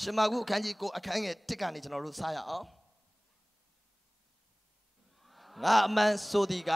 ရှမာကုအခန်းကြီးကိုအခန်းငယ်1ကနေကျွန်တော်တို့စရအောင်ငါအမှန်ဆိုသည်က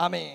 အာမင်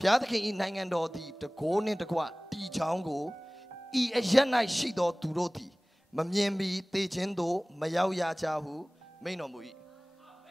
ဘုရားသခင်ဤနိုင်ငံတော်သည်တကိုးနှင့်တကွတီချောင်းကိုဤအရက်၌ရှိသောသူတို့သည် မမြင်မီတေခြင်းသို့မရောက်ရကြဟုမိန့်တော်မူ၏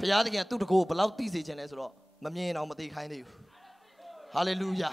ဘုရားသခင်ကသူ့တကိုးဘယ်လောက်သိစေခြင်းလဲဆိုတော့မမြင်အောင်မသိခိုင်းသေးဘူးဟာလေလုယာ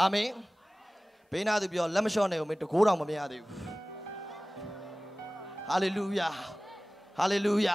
အာမင်ဘေးနာသူပြောလက်မလျှော့နဲ့ဦးမင်းတကိုးတော်မမြင်ရသေးဘူးဟာလေလုယာဟာလေလုယာ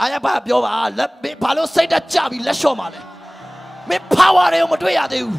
အာရပါပြောပါလက်ဘာလို့စိတ်တက်ကြပြီးလက်လျှော့မှာလဲမင်း power တွေကိုမတွေ့ရသေးဘူး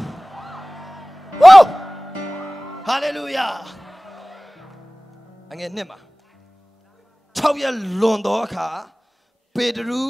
ဝိုးဟာလေလုယာအငယ်နှစ်မှာ6ရက်လွန်သောအခါပေတရု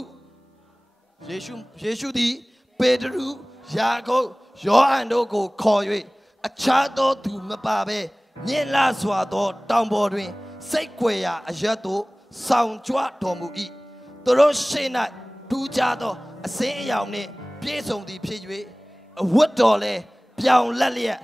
ယေရှုယေရှုသည်ပေတရုယာကုပ်ယောဟန်တို့ကိုခေါ်၍အခြားသောသူမပါဘဲမြင့်လာစွာသော တောင်ပေါ်တွင် စိတ်ွယ်ရာအရက်တို့ဆောင်ကြွတော်မူ၏သူတို့ရှေ့၌ထူးခြားသောအစင်းအယောင်နှင့်ပြည့်စုံသည်ဖြစ်၍အဝတ်တော်လဲပြောင်လက်လျက်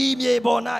ဤမြေပေါ်၌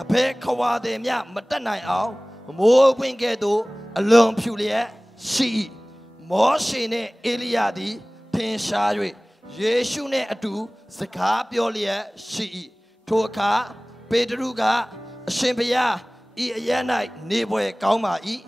အဘဲခွာသည်မြမတက်နိုင်အောင်မိုးပွင့်ကဲ့သို့အလွန်ဖြူလျက်ရှိ၏ မောရှေနှင့်အေလိယသည်ထင်ရှား၍ယေရှုနှင့်အတူ စကားပြောလျက်ရှိ၏ထိုအခါပေတရုကအရှင်ဘုရားဤအရ၌နေပွဲကောင်းပါ၏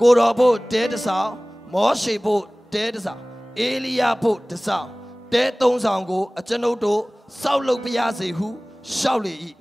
ကိုတော်ဖို့တဲတဆောင်မောရှေဖို့တဲတဆောင်အေလိယဖို့တဆောင်တဲသုံးဆောင်ကို အကျွန်ုပ်တို့စောက်လုပ်ပါရစေဟုရှောက်လေ၏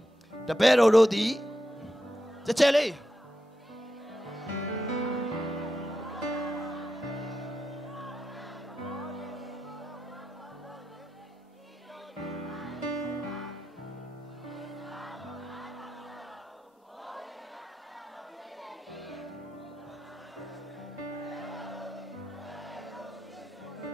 တပည့်တော်တို့သည်တစ်ချက်လေး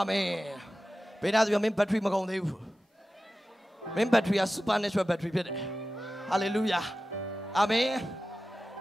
အာမင်ဘယ်နာဆိုမင်းဘက်ထရီမကုန်သေးဘူးမင်းဘက်ထရီက supernatural battery ဖြစ်တယ် hallelujah အာမင်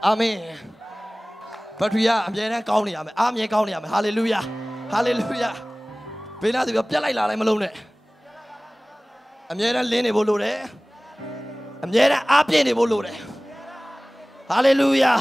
အာမင်ဘက်ထရီကအမြဲတမ်းကောင်းနေရမယ်အားအမြဲကောင်းနေရမယ် hallelujah hallelujah ဘယ်နာဆိုပြတ်လိုက်လာတိုင်းမလုံးနဲ့အမြဲတမ်းလင်းနေဖို့လိုတယ်အမြဲတမ်းအားပြည့်နေဖို့လိုတယ် hallelujah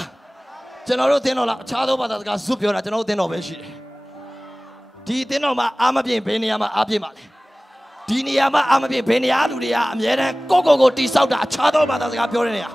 ကျွန်တော်တို့သင်တော်လားအခြားသောဘာသာစကားဇွတ်ပြောတာကျွန်တော်တို့သင်တော်ပဲရှိတယ် ဒီအသင်းတော်မှာအာမပြင်းဘယ်နေရာမှာအာပြင်းပါလဲဒီနေရာမှာအာမပြင်းဘယ်နေရာလူတွေကအများတန်းကိုကိုကိုတိဆောက်တာအခြားသောဘာသာစကားပြောတဲ့နေရာ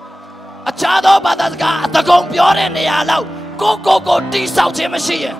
အခြားသောဘာသာစကားအတကုံပြောတဲ့နေရာလောက်ကိုကိုကိုတိဆောက်ခြင်းမရှိရင်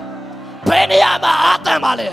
ဘယ်နေရာမှာအာတန်ပါလဲ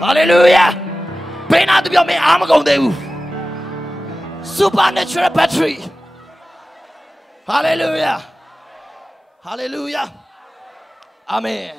ဟာလေလုယာဘယ်နာသူပြောမင်းအာမကုန်သေးဘူး supernatural battery hallelujah hallelujah amen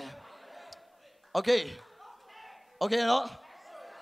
okay โอเคနော်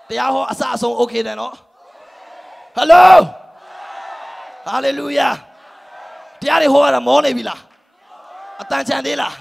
တရားဟောအစအဆုံးโอเคတယ်နော်ဟယ်လိုဟာလေလုယာတရားတွေဟောရတာမောနေပြီလားအတန်ချန်သေးလား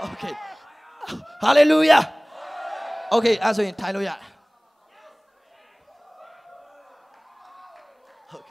โอเคဟာလေလုယာโอเคအဲ့ဆိုရင်ထိုင်လို့ရတယ်โอเค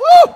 ဝူး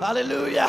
ဟာလေလုယာ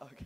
โอเค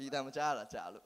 ဒီတမ်းမကြားတာကြားလို့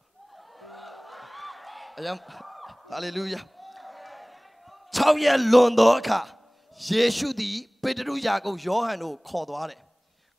အယံဟာလေလုယာ6ရက်လွန်သောအခါယေရှုသည်ပေတရုယာကုပ်ယောဟန်တို့ခေါ်သွားတယ်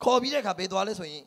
ခေါ်ပြီးတဲ့အခါပေးသွားလဲဆိုရင်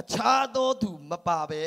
အခြားသောသူမပါဘဲ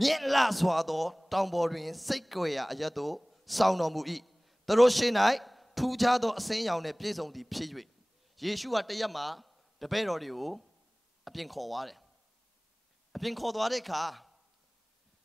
မြင့်လစွာသော တောင်ပေါ်တွင် စိတ်ကြွယ်ရာအရတ်တို့စောင်းတော်မူ၏သူတို့ရှေ့၌ထူးခြားသောအစင်းရောင်နှင့်ပြည့်စုံသည်ဖြစ်၍ယေရှုကတရက်မှာတပည့်တော်တွေကိုအပြင်ခေါ်သွားတယ် အပြင်ခေါ်သွားတဲ့အခါ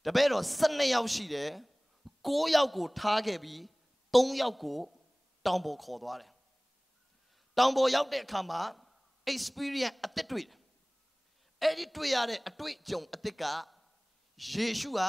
တပည့်တော်12ယောက်ရှိတယ်9ယောက်ကိုထားခဲ့ပြီး3ယောက်ကိုတောင်ပေါ်ခေါ်သွားတယ်တောင်ပေါ်ရောက်တဲ့အခါမှာ experience အသက်တွေ့တယ်အဲ့ဒီတွေ့ရတဲ့အတွေ့အကြုံအသစ်ကယေရှုက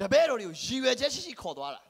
တပည့်တော်တွေကိုရည်ရွယ်ချက်ရှိရှိခေါ်သွားတာ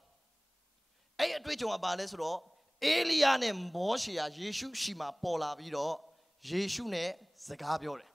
အဲ့ဒီအတွေ့အကြုံကဘာလဲဆိုတော့အေလိယနဲ့မောရှေကယေရှုရှိမှပေါ်လာပြီးတော့ယေရှုနဲ့စကားပြောတယ်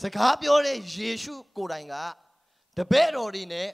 စကားပြောတဲ့ယေရှုကိုယ်တိုင်ကတပည့်တော်တွေနဲ့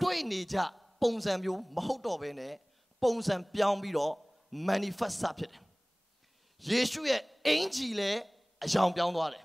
တွေ့နေကြပုံစံမျိုးမဟုတ်တော့ဘဲနဲ့ပုံစံပြောင်းပြီးတော့ manifest ဖြစ်တယ်ယေရှုရဲ့အင်ကြီးလည်းအယောင်ပြောင်းသွားတယ်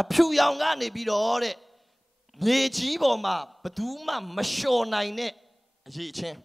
အဖြူရောင်ကနေပြီးတော့တဲ့မြေကြီးပေါ်မှာဘသူမှမလျှော်နိုင်တဲ့အရေးချင်း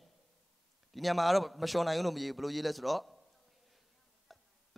ဒီနေရာမှာတော့မလျှော်နိုင်ဘူးလို့မရေးဘူးဘယ်လိုရေးလဲဆိုတော့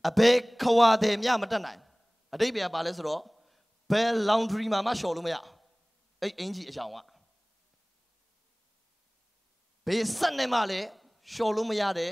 အဘယ်ခွာတယ်မြမတက်နိုင်အတိတ်ပဲပါလဲဆိုတော့ ဘယ် laundry မှာမှလျှော်လို့မရအဲ့အင်ကြီးအယောင်ကဘေးဆက်နေမှလည်းလျှော်လို့မရတဲ့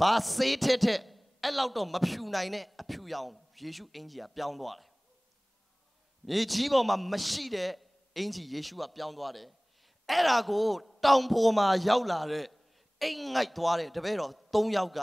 ဘာဆေးထက်ထက်အဲ့လောက်တော့မဖြူနိုင်တဲ့အဖြူရောင်ယေရှုအင်ကြီးကပြောင်းသွားတယ်မြေကြီးပေါ်မှာမရှိတဲ့အင်ကြီးယေရှုကပြောင်းသွားတယ်အဲ့ဒါကိုတောင်ပေါ်မှာရောက်လာတဲ့အိမ်ငိုက်သွားတဲ့တပည့်တော်၃ယောက်က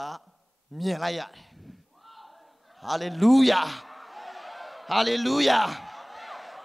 မြင်လိုက်ရတယ်ဟာလေလုယာဟာလေလုယာ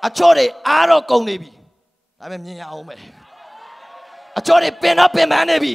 အချော့တွေအားတော့ကုန်နေပြီဒါပေမဲ့မြင်ရအောင်ပဲအချော့တွေပင်တော့ပင်ပန်းနေပြီ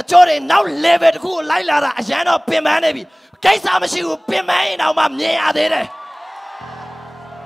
အကျော်တွေနောက် level တခုကိုလိုက်လာတာအရန်တော့ပင်ပန်းနေပြီကိစ္စမရှိဘူးပင်ပန်းရင်တော့မှမြင်ရသေးတယ်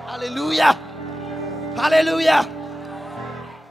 ဟာလေလုယာဟာလေလုယာ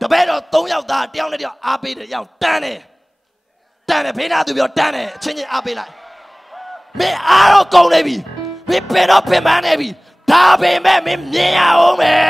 တပည့်တော်၃ယောက်သားတယောက်နဲ့တယောက်အားပေးတယ်တယောက်တန်းတယ်တန်းတယ်ဖေးနာသူပြောတန်းတယ်အချင်းချင်းအားပေးလိုက်မင်းအားတော့ကုန်နေပြီမင်းပင်တော့ပင်ပန်းနေပြီ ဒါပေမဲ့မင်းမြင်ရအောင်မယ်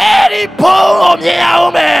အဲ့ဒီဘုံကိုမြင်ရအောင်မယ်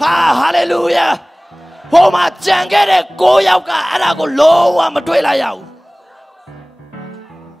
ဟာဟာလေလုယာဟိုမှာကြံခဲ့တဲ့၉ယောက်ကအဲ့ဒါကိုလုံးဝမတွေ့လိုက်ရဘူး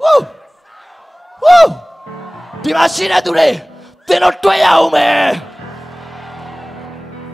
ဝူးဝူးဒီမှာရှိတဲ့သူတွေသင်တို့တွေ့ရအောင်မယ်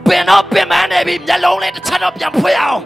ပင်တော့ပင်မနေပြီမျက်လုံးလေးတစ်ချက်တော့ပြန်ဖွင့်အောင်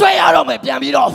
တွေ့ရတော့မယ်ပြန်ပြီးတော့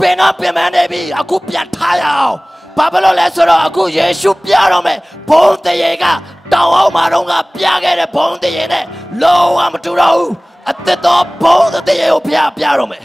ပင်တော့ပင်မနေပြီအခုပြန်ထားရအောင်ဘာဖြစ်လို့လဲဆိုတော့အခုယေရှုပြတော့မယ်ဘုံတရေကတောင်အောင်မှာတော့ကပြခဲ့တဲ့ဘုံတရေနဲ့လုံးဝမတူတော့ဘူးအသက်တော်ဘုံတရေကိုဖျားပြတော့မယ်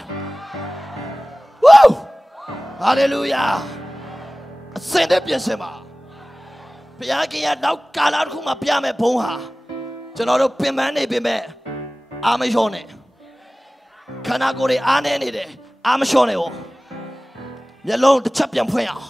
ဝူးဟာလေလုယာအစင်တဲ့ပြင်စင်ပါဘုရားခင်ရနောက်ကာလတစ်ခုမှာပြမယ်ဘုံဟာကျွန်တော်တို့ပင်ပန်းနေပင်မဲ့အာမလျှော့နဲ့ခန္ဓာကိုယ်တွေအားနေနေတယ်အာမလျှော့နဲ့ဟော မျက်လုံးတစ်ချက်ပြန်ဖွင့်အောင်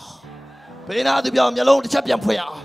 ဘေးနာသူပြောမျက်လုံးတစ်ချက်ပြန်ဖွင့်အောင်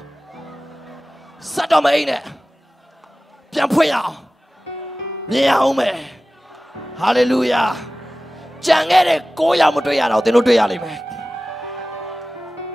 စတ်တော့မအိနဲ့ပြန်ဖွင့်အောင်မြင်အောင်မယ်ဟာလေလုယာကြံခဲ့တဲ့ကိုးယောက်မတွေ့ရတော့သင်တို့တွေ့ရလိမ့်မယ်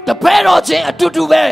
တပည့်တော်ချင်းအတူတူပဲ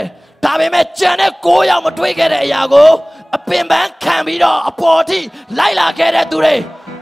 ဒါပေမဲ့ကြံတဲ့ကိုးယောက်မတွေ့ခဲ့တဲ့အရာကိုအပင်ပန်းခံပြီးတော့အပေါ်ထိလိုက်လာခဲ့တဲ့သူတွေ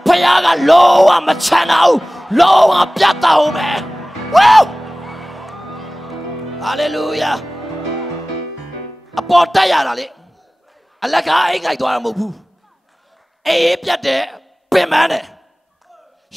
ဖခင်ကလုံးဝမချမ်းသာဘူးလုံးဝပြတ်သားအောင်မယ် ဝူးဟာလေလုယာအပေါ်တက်ရတာလေအလကားအိတ်ကြိုက်သွားတာမဟုတ်ဘူးအေးပြတ်တယ်ပင်ပန်းတယ်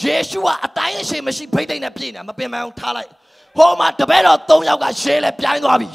ယေရှုကအတိုင်းအရှိမရှိဖိတ်သိမ့်နဲ့ပြည့်နေမပင်ပန်းအောင်ထားလိုက်ဟိုမှာတပည့်တော်၃ယောက်ကရှဲလဲပြိုင်းသွားပြီ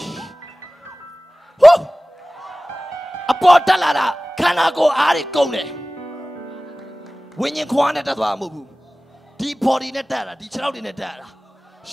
ဟိုးအပေါ်တက်လာတာခန္ဓာကိုယ်အားတွေကုန်တယ်ဝိညာဉ်ခွာနဲ့တက်သွားမှာမဟုတ်ဘူးဒီ body နဲ့တက်တာဒီခြေထောက်တွေနဲ့တက်တာ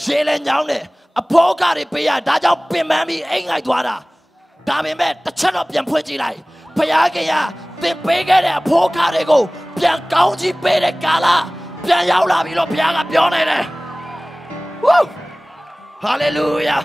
ရှဲလဲညောင်းတယ်အဖောကတွေပေးရဒါကြောင့်ပင်ပန်းပြီးအိမ်ငိုက်သွားတာဒါပေမဲ့တစ်ချက်တော့ပြန်ဖွင့်ကြည့်လိုက်ဖခင်ကသင်ပေးခဲ့တဲ့အဖိုးကားတွေကိုပြန်ကောင်းကြီးပေးတဲ့ကာလပြန်ရောက်လာပြီလို့ဘုရားကပြောနေတယ်ဝူးဟာလေလုယာ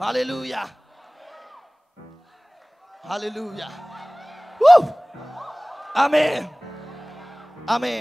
ဟာလေလုယာဟာလေလုယာဝူးအာမင်အာမင်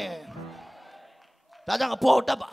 ဒါကြောင့်အဖို့တက်ပါ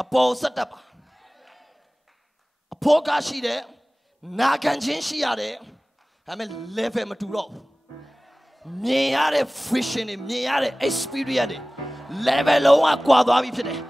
အပေါ်ဆက်တက်ပါအဖို့ကားရှိတဲ့နာခံခြင်းရှိရတယ်ဒါပေမဲ့ level မတူတော့ဘူးမြင်ရတဲ့ vision တွေမြင်ရတဲ့ experience တွေ level လုံးဝကွာသွားပြီဖြစ်တယ်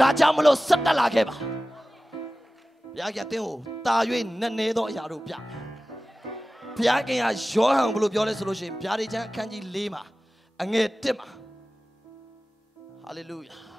ဒါကြောင့်မလို့ဆက်တက်လာခဲ့ပါဘုရားကတင်းကိုတာ၍နက်နေသောအရာတို့ပြဘုရားကင်ကယောဟန်ဘလို့ပြောလဲဆိုလို့ရှိရင်ဗျာဒိချမ်းအခန်းကြီး၄မှာအငယ်၁မှာဟာ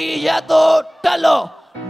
ဤရသောတက်လော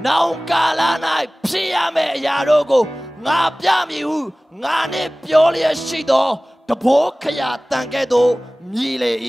နောင်ကာလ၌ဖြစ်ရမယ့်အရာတို့ကိုငါပြမည်ဟုငါနှင့်ပြောလျက်ရှိသောတဘိုးခရာတန်ကဲ့သို့မြည်လေ၏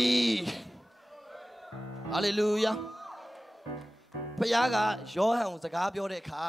ဟာလေလုယာဖခင်ကယောဟန်ကိုစကားပြောတဲ့အခါ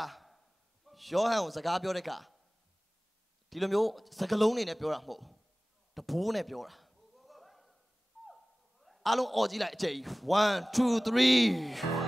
ယောဟန်ကိုစကားပြောတဲ့အခါဒီလိုမျိုးစကလုံးနေနဲ့ပြောတာမဟုတ်တဘိုးနဲ့ပြောတာအားလုံးអော်ကြည့်လိုက်အကျယ်ကြီး1 2 3ဝူး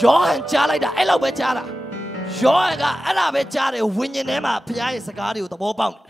ယောဟန်ကြားလိုက်တာအဲ့လောက်ပဲကြားတာယောကအဲ့ဒါပဲကြားတယ်ဝိညာဉ်ထဲမှာဖခင်ရဲ့စကားတွေကိုသဘောပေါက်တယ်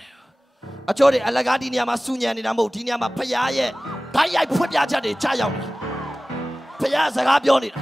အချို့တွေအလကားဒီနေရာမှာစူညံနေတာမဟုတ်ဒီနေရာမှာဖခင်ရဲ့ဓာတ်ရိုက်ဖွင့်ပြချက်တွေကြားရောက်တယ်ဖခင်စကားပြောနေတာ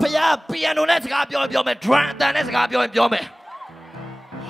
ဖခင်ပီယနိုနဲ့စကားပြောပြောမယ်ဒရမ်အတန်နဲ့စကားပြောရင်ပြောမယ်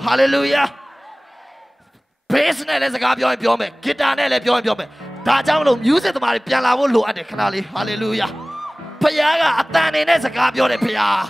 ဟာလေလုယာဘေးစ်နဲ့လည်းစကားပြောရင်ပြောမယ်ဂီတာနဲ့လည်းပြောရင်ပြောမယ်ဒါကြောင့်မလို့ music သမားတွေပြန်လာဖို့လိုအပ်တယ်ခဏလေးဟာလေလုယာ ဖခင်ကအတန်နေနဲ့စကားပြောတယ်ဖခင်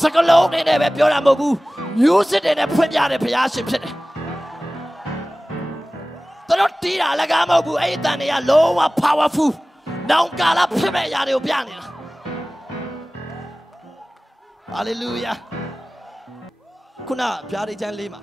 စကလုံးနေနဲ့ပဲပြောတာမဟုတ်ဘူး music တွေနဲ့ဖွင့်ပြတယ်ဖခင်ရှင်ဖြစ်တယ်သူတို့တီးတာလည်းကားမဟုတ်ဘူးအဲ့ဒီတန်တွေကလုံးဝ powerful နောင်ကာလဖြစ်မဲ့အရာတွေကိုပြနေတာဟာလေလုယာခုနဗျာဒိတ်ချမ်းလေးမှာ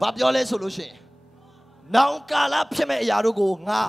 ဘာပြောလဲဆိုလို့ရှိရင်နောင်ကာလဖြစ်မဲ့အရာတို့ကိုငါ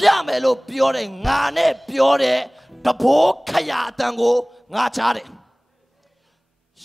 ပြမယ်လို့ပြောတယ်ငါနဲ့ပြောတဲ့တဘိုးခရာအတန်ကိုငါချားတယ်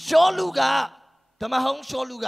ရှောလူကဓမ္မဟောင်းရှောလူက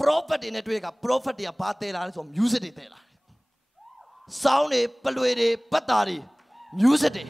prophet တွေနဲ့တွေ့က prophet တွေကဘာတဲလာလဲဆို music တွေတဲလာတယ်။ sound တွေပလွေတွေပတ်တာတွေ music တွေ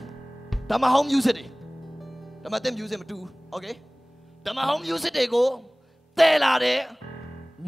ဓမ္မဟောင်း music တွေဓမ္မသစ် music မတူဘူး okay ဓမ္မဟောင်း music တွေကိုတဲလာတယ်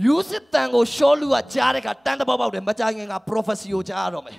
music တန်ကိုရှောလူကကြားတဲ့ကတန်တပေါက်ပေါက်တယ်မကြခင်က prophecy ကိုကြားရတော့မယ်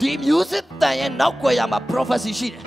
ဒီ music တန်ရဲ့နောက်ွယ်ရမှာ prophecy ရှိတယ်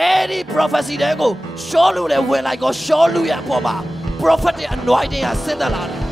အဲ့ဒီ prophecy တွေကိုရှောလူလည်းဝင်လိုက်ကောရှောလူရဲ့အပေါ်မှာ prophet ရဲ့ anointing ကဆင်းသက်လာတယ်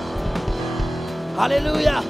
hallelujah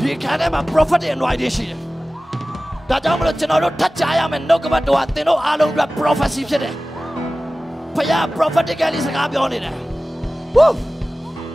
ဒီခါထဲမှာ prophet ရဲ့ anointing ရှိတယ်ဒါကြောင့်မလို့ကျွန်တော်တို့ထပ်ကြားရမယ်နှုတ်ကပတ်တော်ကသင်တို့အားလုံးအတွက် prophecy ဖြစ်တယ်ဖခင် prophetically စကားပြောနေတယ် woo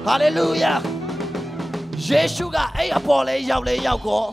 hallelujah ယေရှုကအဲ့အပေါ်လဲရောက်လဲရောက်ကော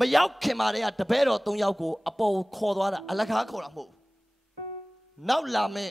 မရောက်ခင်မှာတည်းကတပည့်တော်၃ယောက်ကိုအပေါ်ကိုခေါ်သွားတာအလကားခေါ်တာမဟုတ်နောက်လာမဲ့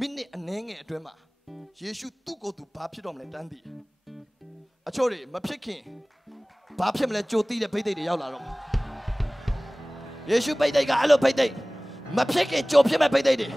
မိနစ်အနည်းငယ်အတွင်းမှာယေရှုသူ့ကိုယ်သူဘာဖြစ်တော့မလဲတန်းသိတယ်အချို့တွေမဖြစ်ခင်ဘာဖြစ်မလဲကြိုသိတဲ့ဘိသိက်တွေရောက်လာတော့ယေရှုဘိသိက်ကအဲ့လိုဘိသိက်မဖြစ်ခင်ကြိုဖြစ်မဲ့ဘိသိက်တွေ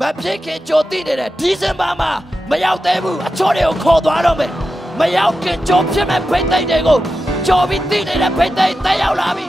မဖြစ်ခင်ကြိုသိနေတဲ့ဒီဇင်ဘာမှာမရောက်သေးဘူးအချို့တွေကိုခေါ်သွားတော့မယ်မရောက်ခင်ကြိုဖြစ်မဲ့ဘိသိက်တွေကို ကြိုပြီးသိနေတဲ့ဘိသိက်တက်ရောက်လာပြီ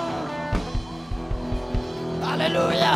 ဟာလေလုယာ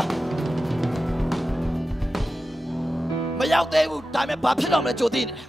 မရောက်သေးဘူးဒါပေမဲ့ဘာဖြစ်တော့မလဲကြိုသိနေတယ်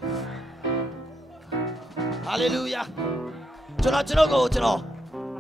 ဟာလေလုယာကျွန်တော်ကျွန်တော်ကိုကျွန်တော်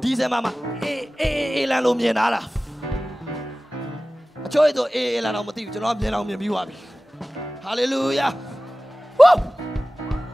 ဒီဇင်ဘာမှာအေးအေးအေးလန်လို့မြင်လာတာအချို့ဆိုအေးအေးလန်တော့မသိဘူးကျွန်တော်မြင်အောင်မြင်ပြီးသွားပြီဟာလေလုယာဝူး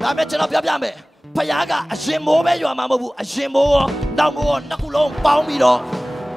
ဒါမဲ့ကျွန်တော်ပြောပြမယ် ဖခင်ကအရင်မိုးပဲရွာမှာမဟုတ်ဘူးအရင်မိုးရောနောက်မိုးရောနှစ်ခုလုံးပေါင်းပြီးတော့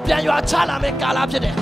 ပြန်ရွာချလာမဲ့ကာလဖြစ်တယ်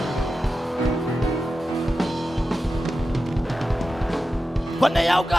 ဘယ်နှယောက်က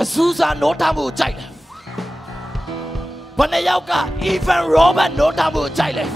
အစူးစာနိုးထမှုကိုကြိုက်တယ်ဘယ်နှယောက်က even robert နိုးထမှုကိုကြိုက်တယ်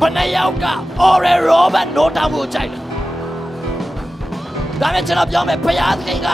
ဘယ်နှယောက်က oral robert နိုးထမှုကိုကြိုက်တယ်ဒါနဲ့ကျွန်တော်ပြောမယ်ဖခင်သခင်က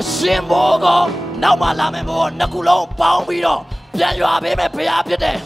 အရှင်မိုးကို နောက်မှလာမယ်မို့နှစ်ခုလုံးပေါင်းပြီးတော့ပြန်ရွာပေးမယ်ဖရားဖြစ်တယ်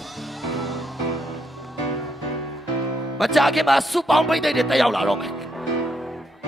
မကြခင်မှာစုပေါင်းပိတ်တဲ့တက်ရောက်လာတော့မယ်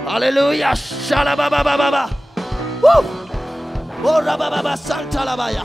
ဟာလေလုယာရှာလာဘာဘာဘာဘာဘာဝူးဝိုရာဘာဘာဘာစန်တာလာဘာယာ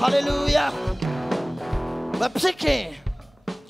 ဟာလေလုယာမဖြစ်ခင်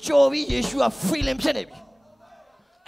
ကြိုပြီးယေရှုက feeling ဖြစ်နေပြီ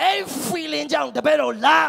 အဲ့ feeling ကြောင့်တပည့်တော်လာ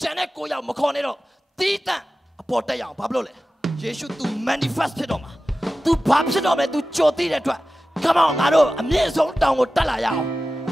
ကျန်တဲ့ကိုရောက်မခေါ်နဲ့တော့တီးတန့်အ ပေါ်တက်ရအောင်ဘာဖြစ်လို့လဲယေရှု तू manifest ဖြစ်တော့မှာ तू ဘာဖြစ်တော့မလဲ तू ကြိုသိတဲ့အတွက် come on ငါတို့အမြင့်ဆုံးတောင်ကိုတက်လာရအောင်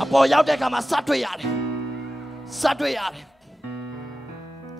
အပေါ်ရောက်တဲ့အခါမှာစတွေ့ရတယ်စတွေ့ရတယ်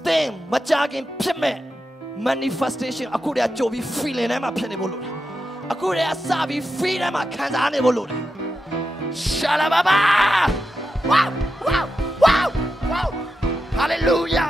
သင်မကြခင်ဖြစ်မဲ့ manifestation အခုတည်းကကြိုပြီး feeling ထဲမှာဖြစ်နေဖို့လိုတယ်အခုတည်းကစပြီး feel ထဲမှာခံစားနေဖို့လိုတယ်ရှာလာဘာဘာ wow wow wow wow hallelujah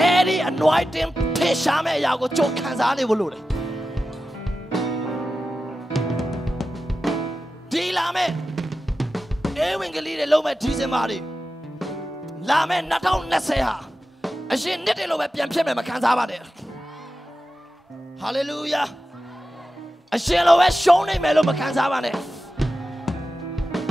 အဲ့ဒီ anointing ထင်ရှားမဲ့အရာကိုကြိုခံစားနေဖို့လိုတယ်ဒီလာမဲ့အေဝင်ကလေးတွေလုံးမဲ့ဒီဇင်ဘာတွေလာမဲ့2020ဟာအရှင်နှစ်တယ်လို့ပဲပြန်ဖြစ်မယ်မခံစားပါနဲ့ဟာလေလုယာအရှင်လိုပဲရှုံးနိုင်မယ်လို့မခံစားပါနဲ့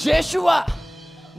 ယေရှုက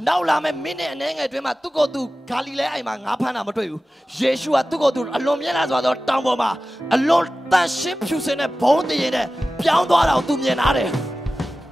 နောက်လာမဲ့မိနစ်အနည်းငယ်အတွင်းမှာသူ့ကိုယ်သူဂါလိလဲအိမ်မှာငါးဖမ်းတာမတွေ့ဘူးယေရှုကသူ့ကိုယ်သူအလွန်မြင့်လာစွာသောတောင်ပေါ်မှာအလွန်တန်ရှင်းဖြူစင်တဲ့ဘုံတည်ရင်နဲ့ပြောင်းသွားတာကိုသူမြင်လာတယ်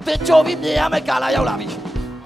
သင်ကြိုပြီးမြင်ရမယ့်ကာလရောက်လာပြီ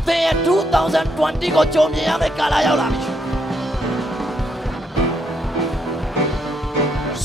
သင်ရဲ့2020ကိုကြိုမြင်ရမယ့်ကာလရောက်လာပြီ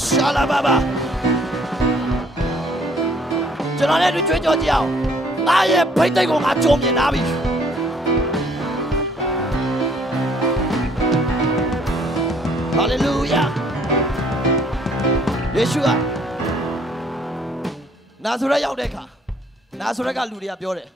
ရှာလာဘာဘာကျွန်တော်လည်းကြွေးကြော်ကြည့်အောင်ငါရဲ့ဖိတ်သိက်ကိုငါကြုံမြင်လာပြီ ဟာလေလုယာယေရှုကနာဇရက်ရောက်တဲ့အခါနာဇရက်ကလူတွေကပြောတယ်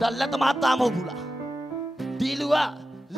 ဒါလက်သမားသားမဟုတ်ဘူးလားဒီလူက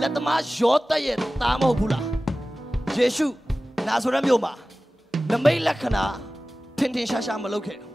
လက်သမားယောသက်ရဲ့သားမဟုတ်ဘူးလားယေရှုနာဇရက်မြို့မှာနမိတ်လက္ခဏာထင်ထင်ရှားရှားမလုပ်ခဲ့ဘူး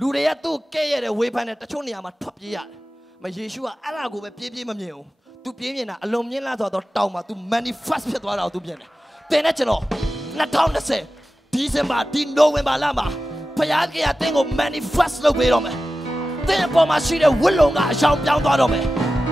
လူတွေကသူ့ကဲ့ရဲ့တဲ့ဝေဖန်တဲ့တချို့နေရာမှာထွက်ပြေးရတယ်မယေရှုကအဲ့ဒါကိုပဲပြေးပြေးမမြင်ဘူး तू ပြေးမြင်တာअလွန်မြင့်လာဆိုတော့တောင်းမှာ तू manifest ဖြစ်သွားတာကို तू မြင်တယ်တင်တဲ့ကျွန်တော်2020ဒီဇင်ဘာဒီနိုဝင်ဘာလမှာဖခင်ကတင်းကို manifest လုပ်ပေးတော့မယ်တင်းအပေါ်မှာရှိတဲ့ဝတ်လုံကအရှောင်ပြောင်းသွားတော့မယ်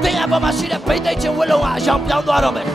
တင်းအပေါ်မှာရှိတဲ့ဗိတ်သိက်ချင်းဝတ်လုံကအရှောင်ပြောင်းသွားတော့မယ်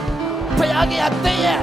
ဖခင်ကတင်းရဲ့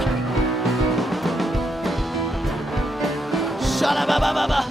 ရှာလာဘာဘာဘာဘာ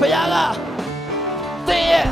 ဘုရားကသင်ရဲ့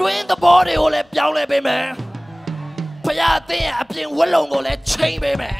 အတွင်းသဘောတွေကိုလည်းပြောင်းလဲပေးမယ်ဘုရားသင်ရဲ့အပြင်ဝတ်လုံကိုလည်းချိန်ပေးမယ်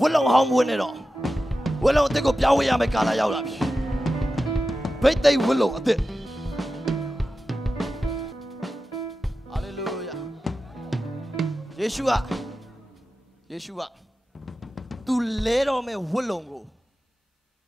ဝတ်လုံဟောင်းမွေးနေတော့ဝတ်လုံအစ်ကိုပြောင်းဝေးရမယ့်ကာလရောက်လာပြီဘိတ်သိက်ဝတ်လုံအစ်ဟာလေလုယာယေရှုကယေရှုကသူလဲတော်မဲ့ဝတ်လုံကို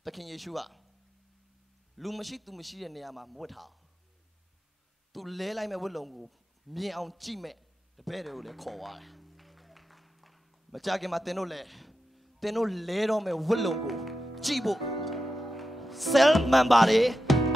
သခင်ယေရှုက လူမရှိသူမရှိတဲ့နေရာမှာမဝတ်ထားသူလဲလိုက်မဲ့ဝတ်လုံကိုမြင်အောင်ကြည့်မဲ့တပည့်တွေကိုလည်းခေါ်သွားတယ်မကြခင်မှာတင်တို့လဲတင်တို့လဲတော်မဲ့ဝတ်လုံကိုကြည့်ဖို့ cell member တွေ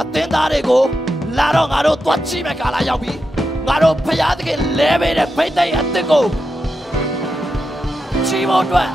အသင်းသားတွေကိုလာတော့ငါတို့တွတ်ကြည့်မဲ့ကာလရောက်ပြီငါတို့ဖျားသခင်လဲပေးတဲ့ဖိတ်သိက်အသစ်ကိုကြည့်ဖို့အတွက်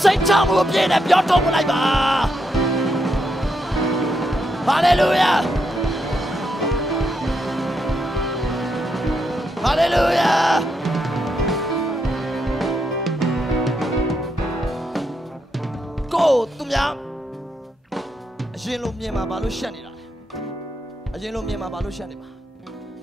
စိတ်ချမှုအပြည့်နဲ့ပြောထုတ်ပလိုက်ပါ ဟာလေလုယာဟာလေလုယာကိုသူများအရင်လိုမြင်မှာဘာလို့ရှက်နေတာလဲအရင်လိုမြင်မှာဘာလို့ရှက်နေမှာ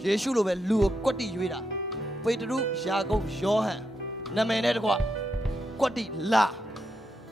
ယေရှုလိုပဲလူကိုကွက်တိရွေးတာပေတရုယာကုပ်ယောဟန်နာမည်နဲ့တကွကွက်တိလာ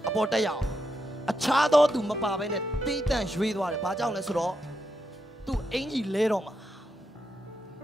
အပေါ်တက်ရအောင် အခြားသောသူမပါဘဲနဲ့တီးတန့်ရွေးသွားတယ်ဘာကြောင့်လဲဆိုတော့သူအင်ကြီးလဲတော့မှာ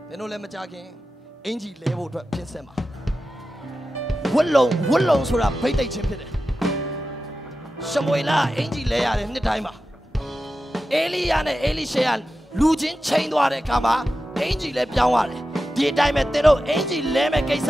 သင်တို့လည်းမကြခင်အင်ကြီးလဲဖို့အတွက်ပြင်ဆင်ပါဝတ်လုံဝတ်လုံဆိုတာဗိတ်တိတ်ချင်းဖြစ်တယ်ရှမွေလာအင်ကြီးလဲရတယ်နှစ်တိုင်းမှာအေလိယနဲ့အေလိရှေကလူချင်းချိန်သွားတဲ့အခါမှာအင်ကြီးလဲပြောင်းရတယ်ဒီအတိုင်းပဲသင်တို့အင်ကြီးလဲမဲ့ကိစ္စ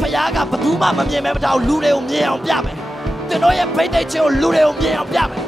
ဖခင်ကဘယ်သူမှမမြင်မဲမထားလူတွေကိုမြင်အောင်ပြမယ် သင်တို့ရဲ့ဗိတ်တိတ်ချင်းကိုလူတွေကိုမြင်အောင်ပြမယ်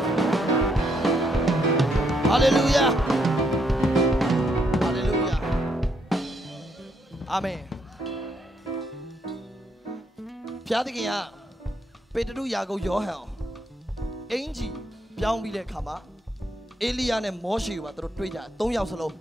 ဟာလေလုယာဟာလေလုယာအာမင်ဖျားသခင်ကပေတရုယာကုပ်ယောဟန်အင်ကြီးပြောင်းပြီးတဲ့အခါမှာအေလိယနဲ့မောရှေကသူတို့တွေ့ကြ၃ယောက်စလုံး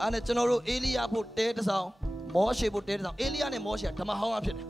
အဲ့နဲ့ကျွန်တော်တို့အေလိယဖို့တဲတစ်ဆောင်မောရှေဖို့တဲတစ်ဆောင်အေလိယနဲ့မောရှေကဓမ္မဟောင်းကဖြစ်တယ်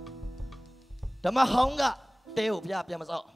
ဓမ္မဟောင်းက တဲကိုဘုရားပြန်မစောက်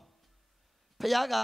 ဘုရားက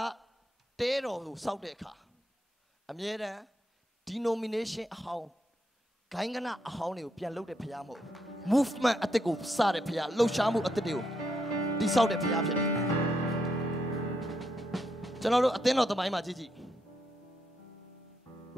တဲတော်ကိုစောက်တဲ့အခါအမြဲတမ်း denomination အဟောင်းဂိုင်းကနအဟောင်းတွေကိုပြန်လုပ်တဲ့ဘုရားမဟုတ် movement အစ်စ်ကိုစတဲ့ဘုရားလှုပ်ရှားမှုအစ်စ်တွေကိုတိဆောက်တဲ့ဘုရားဖြစ်တယ်ကျွန်တော်တို့အသင်းတော်သမိုင်းမှာကြည့်ကြည့်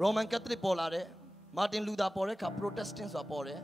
Roman Catholic ပေါ်လာတယ် Martin Luther ပေါ်တဲ့အခါ Protestant ဆိုတာပေါ်တယ်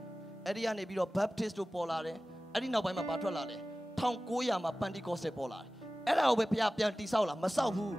အဲ့ဒီကနေပြီးတော့ Baptist တို့ပေါ်လာတယ်အဲ့ဒီနောက်ပိုင်းမှာဘာထွက်လာလဲ 1900မှာ Pentecostal ပေါ်လာတယ်အဲ့ဒါကိုပဲဘုရားပြန်တိဆောက်လာမဆောက်ဘူး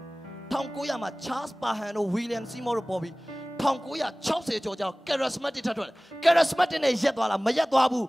1900မှာ Charles Parham တို့ William Seymour တို့ပေါ်ပြီး1960ကျော်ကျော် charismatic ထပ်ထွက်တယ် charismatic နဲ့ရက်သွားလားမရက်သွားဘူး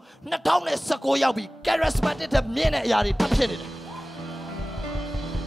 2019ရောက်ပြီ charismatic ထက်မြင့်တဲ့အရာတွေထပ်ဖြစ်နေတယ်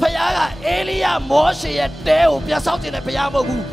ဖခင်ကအေလိယမောရှေရဲ့တဲကိုပြန်ဆောက်ခြင်းနဲ့ဖခင်မဟုတ်ဘူး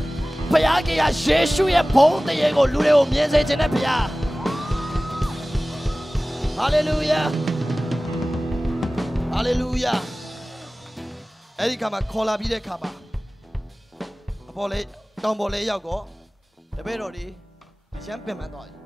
ဖခင်ကယေရှုရဲ့ဘုန်းတရေကိုလူတွေကိုမြင်စေခြင်းနဲ့ဖခင်ဟာလေလုယာ ဟာလေလုယာအဲ့ဒီခါမှာခေါ်လာပြီးတဲ့ခါမှာအပေါ်လေတောင်ပေါ်လေရောက်တော့တပည့်တော်တွေအရန်ပင်ပန်းသွားတယ်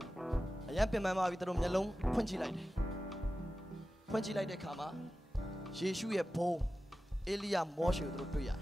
အရန်ပင်ပန်းသွားပြီးသူတို့မျက်လုံးဖွင့်ကြည့်လိုက်တယ်ဖွင့်ကြည့်လိုက်တဲ့ခါမှာယေရှုရဲ့ဘုံအေလိယမောရှေကိုသူတို့တွေ့ရတယ်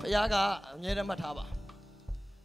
ဖခင်ကအမြဲတမ်းမှတ်ထားပါ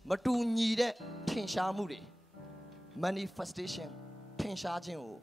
မတူညီတဲ့ထင်ရှားမှုတွေ manifestation ထင်ရှားခြင်းကို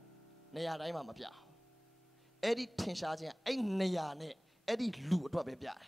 နေရာတိုင်းမှာမပြဘူး အဲ့ဒီထင်ရှားခြင်းကအဲ့နေရာနဲ့အဲ့ဒီလူအတွက်ပဲပြတယ်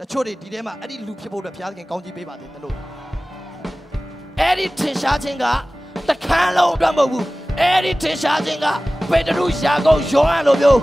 တချို့တွေဒီထဲမှာအဲ့ဒီလူဖြစ်ဖို့အတွက်ဘုရားသခင်ကောင်းကြီးပေးပါသေးတယ်လို့အဲ့ဒီထင်ရှားခြင်းကတခန်းလုံးအတွက်မဟုတ်ဘူးအဲ့ဒီထင်ရှားခြင်းကပေတရုယာကုပ်ယောဟန်လိုမျိုး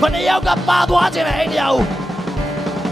ဘယ်နှယောက်ကပါသွားခြင်းလဲအဲ့ဒီအရာကို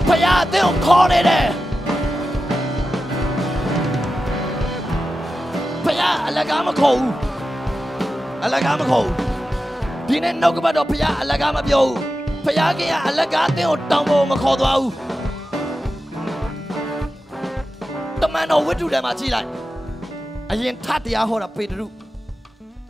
ဘုရားအသင်ကိုခေါ်နေတယ်ဘုရားအလကားမခေါ်ဘူးအလကားမခေါ်ဘူး ဒီနေ့နှုတ်ကပတ်တော်ဘုရားအလကားမပြောဘူးဘုရားကအလကားအသင်ကိုတောင်းဖို့မခေါ်သွားဘူးတမန်တော်ဝိတ္တုထဲမှာကြည့်လိုက်အရင်ထတရားဟောတာပေတရု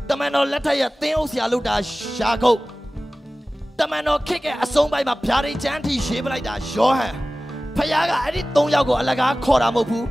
တမန်တော်လက်ထက်ရသင်းအုပ်ဆရာလုပ်တာရှာကုတ်တမန်တော်ခစ်ကအဆုံးပိုင်းမှာဗျာဒိတ်ချမ်းထိရေးပလိုက်တာယောဟန်ဖခင်ကအဲ့ဒီ၃ယောက်ကိုအလကားခေါ်တာမဟုတ်ဘူး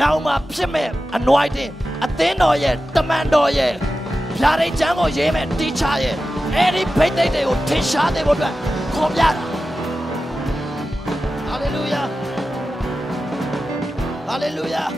နောက်မှဖြစ်မဲ့ anointing အသင်းတော်ရဲ့တမန်တော်ရဲ့ဗျာဒိတ်ချမ်းကိုရေးမဲ့ teacher ရဲ့ အဲ့ဒီဖိတ်သိက်တွေကိုထင်ရှားတဲ့ဘုရားခေါ်ပြတာ hallelujah hallelujah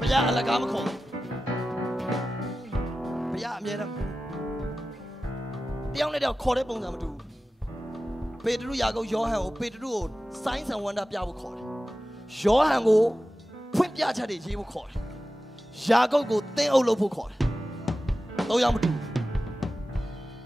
ဘုရားအလကားမခေါ်ဘုရားအမြဲတမ်းတယောက်နဲ့တယောက်ခေါ်တဲ့ပုံစံမတူဘူးပေတရုယာကုပ်ယောဟန်ကိုပေတရုကိုဆိုင်းဆန်ဝန္တာပြဖို့ခေါ်တယ်ယောဟန်ကိုဖွင့်ပြချက်တွေရေးဖို့ခေါ်တယ်ယာကုပ်ကိုသင်းအုပ်လုပ်ဖို့ခေါ်တယ်တော့ရောက်မတူဘူး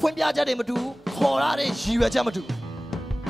ဖွင့်ပြချက်တွေမတူဘူးခေါ်ရတဲ့ရည်ရွယ်ချက်မတူဘူး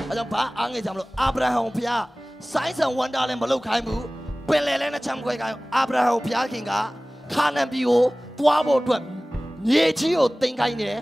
အဲကြောင့်ဘာအားငယ်ကြမလို့အာဗြဟံကိုဘုရားဆိုင်းဆန်ဝန္တာလည်းမလုပ်ခိုင်းဘူးပင်လယ်လည်းနဲ့ချမ်းခွဲခိုင်းအာဗြဟံကိုဘုရားခင်ကခါနန်ပြည်ကိုတွားဖို့အတွက်မြေကြီးကိုတင်ခိုင်းတယ်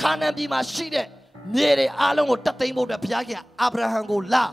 ခါနန်ပြည်မှာရှိတဲ့မြေတွေအားလုံးကိုတတ်သိမ်းဖို့အတွက်ဘုရားခင်အာဗြဟံကိုလာ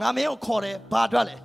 ငါမင်းကိုခေါ်တယ်ဘာအတွက်လဲ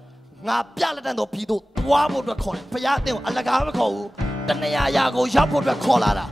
ငါပြလက်တန်တော်ပြည်သို့တွားဖို့အတွက်ခေါ်တယ်ဘုရားအသင်ကိုအလကားမခေါ်ဘူးတဏှာရာကိုရောက်ဖို့အတွက်ခေါ်လာတာ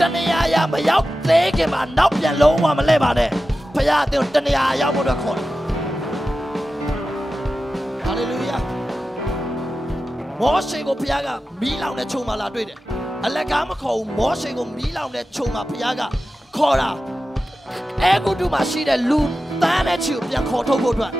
တဏှာရာမရောက်သေးခင်မှာနောက်ပြန်လုံးဝမလဲပါနဲ့ဘုရားအသင်ကိုတဏှာရောက်ဖို့အတွက်ခေါ်တယ်ဟာလေလုယာမောရှေကိုဘုရားကမီးလောင်တဲ့ချုံမှာလာတွေ့တယ်အလကားမခေါ်ဘူးမောရှေကိုမီးလောင်တဲ့ချုံမှာဘုရားကခေါ်တာအဲဂုတုမှာရှိတဲ့လူတန်းတဲ့ချီကိုပြန်ခေါ်ထုတ်ဖို့အတွက်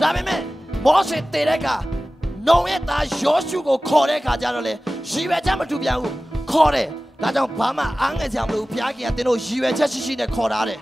ဒါပေမဲ့မောရှေတည်တဲ့က နှုံရဲ့သားယောရှုကိုခေါ်တဲ့အခါကျတော့လေရည်ရွယ်ချက်မတူပြန်ဘူးခေါ်တယ်ဒါကြောင့်ဘာမှအားငယ်စရာမလိုဘူးဘုရားခင်ကတင်းတို့ရည်ရွယ်ချက်ရှိရှိနဲ့ခေါ်ထားတယ်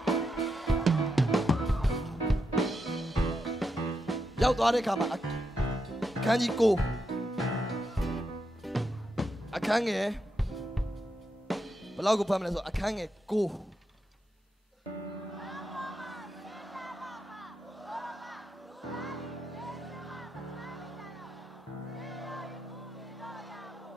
ရောက်သွားတဲ့အခါမှာအခန်းကြီးကိုအခန်းငယ်ဘယ်လောက်ကိုဖတ်မလဲဆိုအခန်းငယ်ကို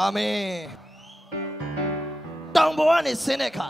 အာမင်တောင်ပေါ်ကနေဆင်းတဲ့အခါ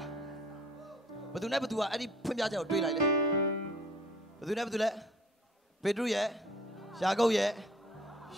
ဘယ်သူနဲ့ဘယ်သူကအဲ့ဒီဖွင့်ပြချက်ကိုတွေးလိုက်လဲဘယ်သူနဲ့ဘယ်သူလဲပေတရုရဲ့ယာကုပ်ရဲ့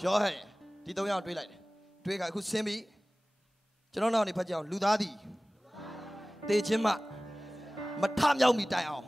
ယောဟန်ရဲ့ဒီသုံးယောက်တွေးလိုက်တယ်တွေးခါအခုဆင်းပြီကျွန်တော်နောက်နေဖတ်ကြအောင်လူသားသည်တေခြင်းမှမထမြောက်မီတိုင်အောင်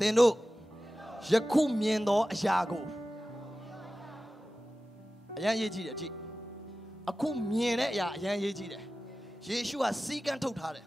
သင်တို့ယခုမြင်သောအရာကိုအရန်ရေးကြည့်တယ်ကြည့် အခုမြင်တဲ့အရာအရန်ရေးကြည့်တယ်ယေရှုကစီကံထုတ်ထားတယ်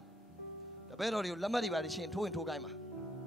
တပည့်တော်တွေကိုလက်မှတ်တွေပါရှင်ထိုးရင်ထိုးခိုင်းပါ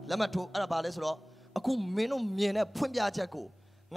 လက်မှတ်ထိုးအဲ့ဒါဘာလဲဆိုတော့အခုမင်းတို့မြင်တဲ့ဖွင့်ပြချက်ကို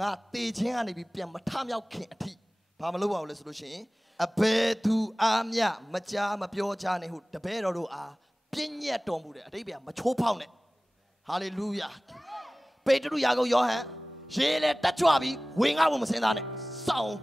ငါတေခြင်းကနေပြီးပြန်မထမြောက်ခင်အထိဘာမလုပ်ပါဘူးလဲဆိုလို့ရှိရင်အဘယ်သူအားမြမကြားမပြောကြနဲ့ဟုတပည့်တော်တို့အားပြည့်ညက်တော်မူတယ်အတိတ်ပြန်မချိုးဖောက်နဲ့ဟာလေလုယာပေတရုယာကုပ်ယောဟန်ရေလေတက်ကြွပြီးဝင်ကားဖို့မစင်သားနဲ့စောင်း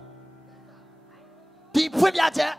ဒီဖွင့်ပြချက်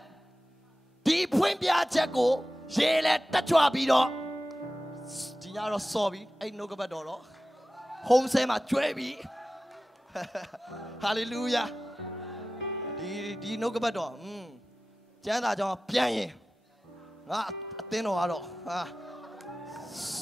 ဒီဖွင့်ပြချက်ကိုရေလေတက်ကြွပြီးတော့ဒီညတော့စော်ပြီးအဲ့နှုတ်ကပတ်တော်တော့ home ဆဲမှာကျွဲပြီးဟာလေလုယာဒီဒီနှုတ်ကပတ်တော်อืมကျမ်းစာကြောင့်ပြန်ရင်ငါအသင်းတော်ကတော့ဟာ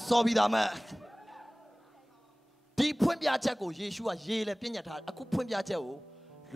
စော်ပြီးသားမဲ့ဒီဖွင့်ပြချက်ကိုယေရှုကရေးလဲပြညတ်ထားအခုဖွင့်ပြချက်ကို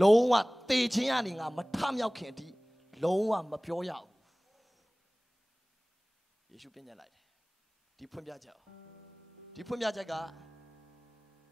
လုံးဝတေခြင်းကနေငါမထမြောက်ခင်အထိလုံးဝမပြောရဘူးယေရှုပြညတ်လိုက်တယ်ဒီဖွင့်ပြချက်ဒီဖွင့်ပြချက်က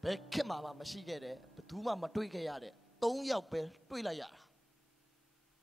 ဘယ်ခေတ်မှမရှိခဲ့တဲ့ဘယ်သူမှမတွေ့ခဲ့ရတဲ့၃ယောက်ပဲတွေ့လိုက်ရတာ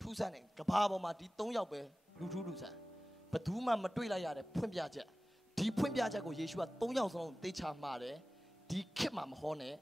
ထူးဆန်းတယ်ကဘာပေါ်မှာဒီ၃ယောက်ပဲလူထူးလူဆန်းဘယ်သူမှမတွေ့လိုက်ရတဲ့ဖွင့်ပြချက်ဒီဖွင့်ပြချက်ကိုယေရှုက၃ယောက်စလုံးသိချမှာတယ်ဒီခေတ်မှာမဟောနဲ့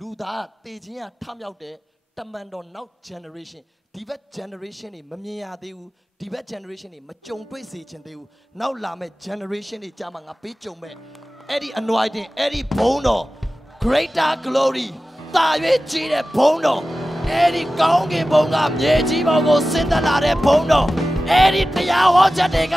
လူသားတေခြင်းကထမြောက်တဲ့ တမန်တော်နောက် generation ဒီဘက် generation တွေမမြင်ရသေးဘူးဒီဘက် generation တွေမကြုံတွေ့စေချင်သေးဘူးနောက်လာမဲ့ generation တွေကြာမှငါပေးကြုံမဲ့အဲ့ဒီ anointing အဲ့ဒီဘုံတော် greater glory တာ၍ကြီးတဲ့ဘုံတော်အဲ့ဒီကောင်းကင်ဘုံကမြေကြီးဘုံကိုဆင်းသက်လာတဲ့ဘုံတော်အဲ့ဒီတရားဟောချက်တွေက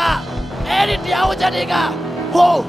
အဲ့ဒီတရားဟောချက်တွေကဟိုး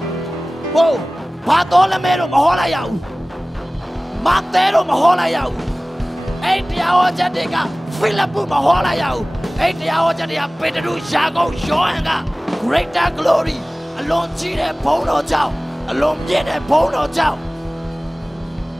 ဟိုးဘာတော်လည်းမဲတော့မဟောလိုက်ရဘူးမတဲတော့မဟောလိုက်ရဘူး အဲ့တရားဟောချက်တွေကဖိလိပ္ပုမဟောလိုက်ရဘူးအဲ့တရားဟောချက်တွေကပေတရုယာကုပ်ယောဟန်က greater glory အလွန်ကြီးတဲ့ဘုံတော်ကြောင့်အလွန်မြင့်တဲ့ဘုံတော်ကြောင့်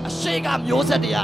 အရှိကမျိုးဆက်တွေက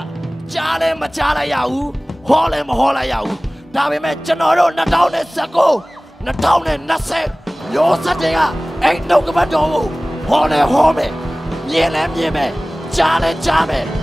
ကြားလဲမကြားလိုက်ရဘူးဟောလဲမဟောလိုက်ရဘူးဒါပေမဲ့ကျွန်တော်တို့2019 2020မျိုးဆက်တွေကအဲ့နှုတ်ကပတ်တော်ကိုဟောလဲဟောမယ်မြင်လဲမြင်မယ်ကြားလဲကြားမယ်ရှာလာ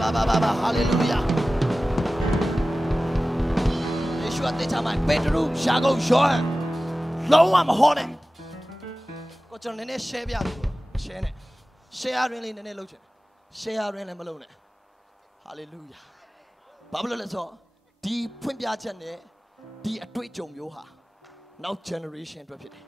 ဘာဘာဘာဘာဟာလေလုယာယေရှုအသေးချာမိုင်ပေတရုယာကုပ်ယောဟန်လုံးဝမဟောနဲ့ကိုကျွန်တော်နည်းနည်း share ပြလို့ share နဲ့ share ရင်းလေးနည်းနည်းလုပ်ချင် share ရင်းလည်းမလုပ်နဲ့ hallelujah ဘာဖြစ်လို့လဲဆိုတော့ဒီဖွင့်ပြချက်နဲ့ဒီအတွေ့အကြုံမျိုးဟာနောက် generation အတွက်ဖြစ်တယ်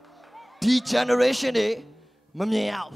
ဒီ generation တွေမမြင်ရဘူး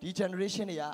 ဒီ generation တွေက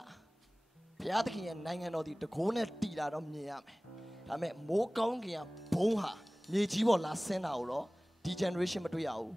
ဘုရားသခင်ရဲ့နိုင်ငံတော်ဒီတကိုးနဲ့တည်တာတော့မြင်ရမယ်ဒါပေမဲ့မိုးကောင်းကင်ကဘုံဟာမြေကြီးပေါ်လာဆင်းတာကိုတော့ဒီ generation မတွေ့ရဘူး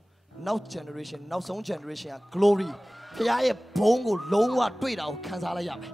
နောက် generation နောက်ဆုံး generation က glory ဘုရားရဲ့ဘုံကိုလုံးဝတွေ့တာကိုခံစားလိုက်ရမယ်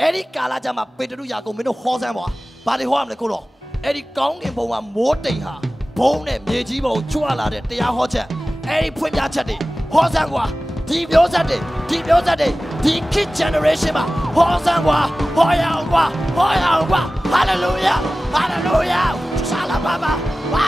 အဲ့ဒီကာလကြမှာပေတရုယာကုမင်းတို့ဟောစမ်းပါဘာတွေဟောရမလဲကိုတော့အဲ့ဒီကောင်းကင်ဘုံကမိုးတိမ်ဟာဘုံနဲ့မြေကြီးပေါ်ကိုကြွလာတဲ့တရားဟောချက်အဲ့ဒီဖွင့်ပြချက်တွေဟောစမ်းကွာဒီမျိုးဆက်တွေဒီမျိုးဆက်တွေ ဒီ kid generation မှာဟောစမ်းကွာဟောရအောင်ကွာဟောရအောင်ကွာ hallelujah hallelujah ရှာလာဘာဘာဝါ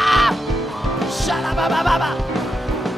ရှာလာဘာဘာဘာဘာ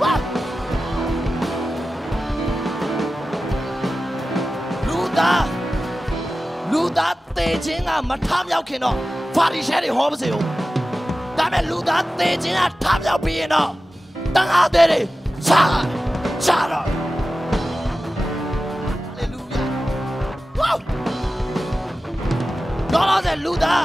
ဝါလူသားလူသားတေခြင်းကမထမြောက်ခင်တော့ဖာရီရှဲတွေဟောပါစေဦးဒါပေမဲ့လူသားတေခြင်းကထမြောက်ပြီးရင်တော့တန် တော့တော့တဲ့လူသား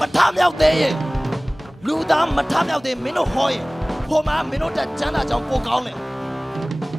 မထမြောက်သေးရင်လူသားမထမြောက်သေးမင်းတို့ဟောရင်ဟိုမှာမင်းတို့တက်ကျမ်းစာကြောင့်ပိုကောင်းတယ်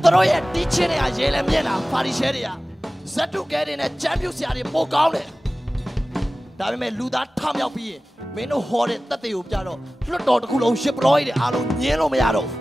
သူတို့ရဲ့တီးချင်းတွေကရေလည်းမြင်တာဖာရီရှဲတွေကဇက်တုကဲတွေနဲ့ချမ်းပြုတ်ဆရာတွေပိုကောင်းတယ်ဒါပေမဲ့လူသားထမြောက်ပြီးရင်မင်းတို့ဟောတဲ့တက်တွေကိုပြတော့လွတ်တော်တစ်ခုလုံးရှစ်ပရောကြီးတွေအားလုံးညင်းလို့မရတော့ဘူး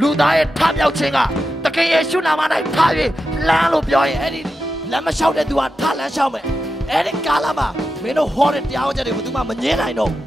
လူသားရဲ့ထမြောက်ခြင်းကတကယ်ယေရှုနာမ၌ထား၍လမ်းလို့ပြောရင်အဲ့ဒီလမ်းမလျှောက်တဲ့သူကထလမ်းလျှောက်မယ်အဲ့ဒီကာလမှာ မင်းတို့ဟောတဲ့တရားဟောချက်တွေဘယ်သူမှမငြင်းနိုင်တော့ဘူး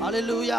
ဟာလေလုယာ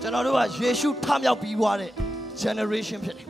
ကျွန်တော်တို့ကယေရှုထမြောက်ပြီးွားတဲ့ generation ဖြစ်တယ်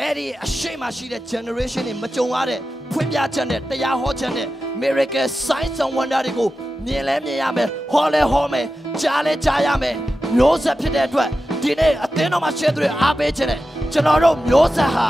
အဲ့ဒီအရှိမရှိတဲ့ generation တွေမကြုံရတဲ့ဖွင့်ပြချက်နဲ့တရားဟောချက်နဲ့ miracle signs and wonder တွေကိုမြင်လဲမြင်ရမယ်ဟောလဲဟောမယ်ကြားလဲကြားရမယ်မျိုးဆက်ဖြစ်တဲ့အတွက်ဒီနေ့အသင်းတော်မှာရှင်းသူတွေအားပေးခြင်းနဲ့ကျွန်တော်တို့မျိုးဆက်ဟာ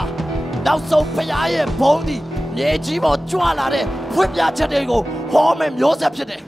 နောက်ဆုံးဖရားရဲ့ဘုန်းဒီ မြေကြီးပေါ်ကြွလာတဲ့ဖွင့်ပြချက်တွေကိုဟောမယ်မျိုးဆက်ဖြစ်တယ်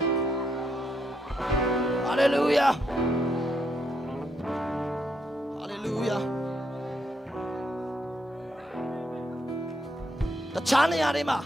ဟာလေလုယာဟာလေလုယာတခြားနေရာတွေမှာ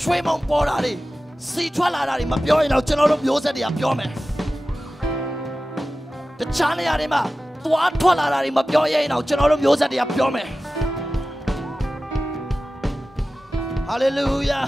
ရွှေမုံပေါ်တာတွေစီထွက်လာတာတွေမပြောရင်တော့ကျွန်တော်တို့မျိုးဆက်တွေကပြောမယ်တခြားနေရာတွေမှာသွားထွက်လာတာတွေမပြောရင်တော့ကျွန်တော်တို့မျိုးဆက်တွေကပြောမယ် ဟာလေလုယာ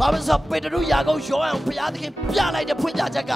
ဘာလို့ဆိုပေတရုယာကုပ်ယောဟန်ဘုရားသခင်ပြလိုက်တဲ့ဖွင့်ပြချက်က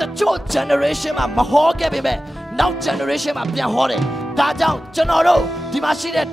တချို့ generation မှာမဟောခဲ့ပေမဲ့နောက် generation မှာပြန်ဟောတယ်ဒါကြောင့်ကျွန်တော်တို့ဒီမှာရှိတဲ့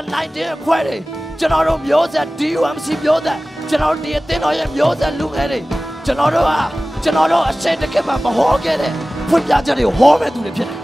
2019အဖွဲ့တွေကျွန်တော်တို့မျိုးဆက် DUMC မျိုးဆက်ကျွန်တော်တို့ဒီအသင်းတော်ရဲ့မျိုးဆက်လူငယ်တွေကျွန်တော်တို့ဟာကျွန်တော်တို့အရှိတကယ်မှမဟောခဲ့တဲ့ဖွင့်ပြချက်တွေကိုဟောမဲ့သူတွေဖြစ်တယ်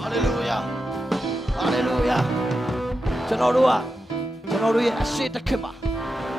ဟာလေလုယာဟာလေလုကျွန်တော်တို့က ကျွန်တော်တို့ရဲ့အရှိတစ်ခေတ်မှာ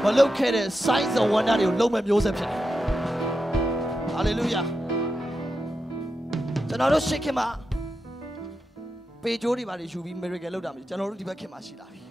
မလုပ်ခဲ့တဲ့ signs and wonder တွေကိုလုံးမဲ့မျိုးဆက်ဖြစ်တယ် hallelujah ကျွန်တော်တို့ရှေ့ခေတ်မှာပေကြိုးတွေပါတွေယူပြီး miracle လုပ်တာမျိုးကျွန်တော်တို့ဒီဘက်ခေတ်မှာရှိလာပြီ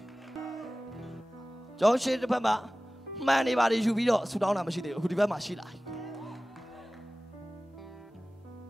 ကျွန်တော်ရှေ့တစ်ဖက်မှာမှန်တွေပါတွေယူပြီးတော့ဆူတောင်းတာမရှိသေးဘူးအခုဒီဘက်မှာရှိလာပြီ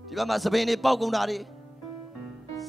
ဒီဘက်မှာစပင်းတွေပေါက်ကုန်တာတွေ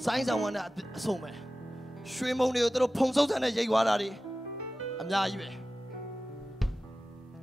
ဆိုင်းဆောင်ဝန္တာအဆုံးပဲရွှေမုံတွေကိုသူတို့ဖုံစုပ်ဆန်နဲ့ရိတ်သွားတာတွေ အများကြီးပဲ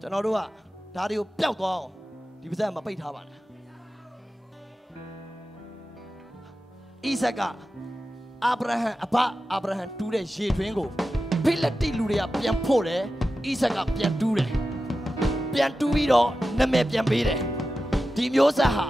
ကျွန်တော်တို့ကဒါတွေကိုပျောက်သွားအောင်ဒီပါဇက်မှာပိတ်ထားပါလားဣဇက်ကအာဗြဟံအဘအာဗြဟံတူးတဲ့ရေတွင်းကိုဖိလက်တိလူတွေကပြန်ဖို့တယ်ဣဇက်ကပြန်တူးတယ်ပြန်တူးပြီးတော့နာမည်ပြန်ပေးတယ်ဒီမျိုးဆက်ဟာ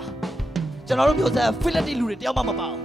ကျွန်တော်တို့မျိုးဆက်ဖိလက်တိလူတွေတယောက်မှမပါဘူး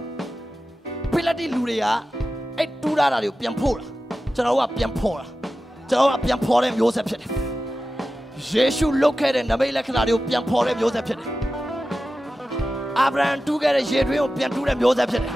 ဖိလက်တိလူတွေကအဲ့တူးရတာတွေကိုပြန်ဖို့တာကျွန်တော်တို့ကပြန်ဖို့တာ ကျွန်တော်တို့ကပြန်ဖို့တဲ့မျိုးဆက်ဖြစ်တယ်ယေရှုလုတ်ခဲ့တဲ့နမိတ်လက္ခဏာတွေကိုပြန်ဖို့တဲ့မျိုးဆက်ဖြစ်တယ်အာဗြဟံတူးခဲ့တဲ့ရေတွင်းကိုပြန်တူးတဲ့မျိုးဆက်ဖြစ်တယ်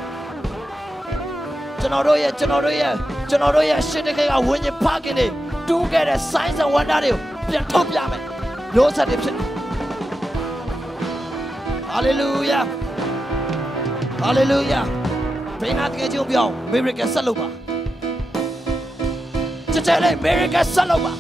ကျွန်တော်တို့ရဲ့ကျွန်တော်တို့ရဲ့ကျွန်တော်တို့ရဲ့ရှစ်တခဲကဝိညာဉ်ဖခင်တွေတူးခဲ့တဲ့ signs and wonder တွေကိုပြန်ထုတ်ပြမယ်မျိုးဆက်တွေဖြစ်တယ် hallelujah hallelujah ဘယ်နာတကယ်ချင်းပြောင်း miracle ဆက်လုပ်ပါ ချက်ချက်လေး miracle ဆက်လုပ်ပါ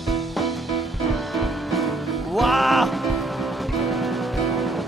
wow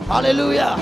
hallelujah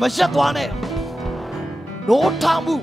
မရှက်သွားနဲ့နိုးထောင်မှု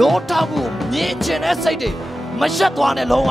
နိုးထောင်မှုမြင်ကျင်တဲ့စိတ်တွေမရှက်သွားနဲ့လုံးဝ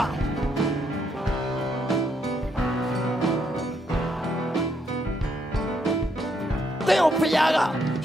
တင်းအောင်ဖျားက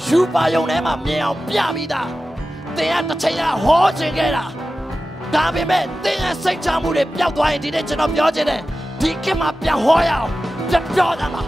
ယူပါယုံထဲမှာမြင်အောင်ပြပြီးသား တင်းကတစ်ချိန်ကဟောချင်ခဲ့တာဒါပေမဲ့တင်းရဲ့စိတ်ချမှုတွေပျောက်သွားရင်ဒီနေ့ကျွန်တော်ပြောချင်တယ်ဒီခေတ်မှာပြန်ဟောရအောင်ပြန်ပြောတာမှာ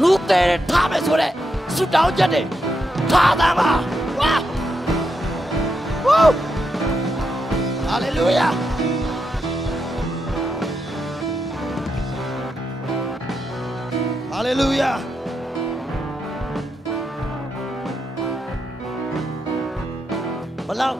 လူတွေထားမယ်ဆိုတဲ့ဆုတောင်းချက်တွေထားတာမှာဝါဝူဟာလေ ဘလောက်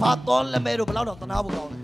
ဘာတော်လက်မဲတို့ဘလောက်တော့တနာဖို့ကောင်းတယ်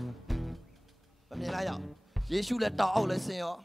မမြင်လိုက်ရအောင်ယေရှုလည်းတောက်အောက်လည်းဆင်းရော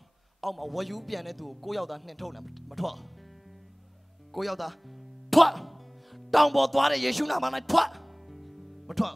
အောက်မှာဝယူပြန်တဲ့သူကိုကိုရောက်သားနှင်ထုတ်တယ်မထွက်ကိုရောက်သားထွက်တောင်ပေါ်သွားတဲ့ယေရှုနာမ၌ထွက်မထွက်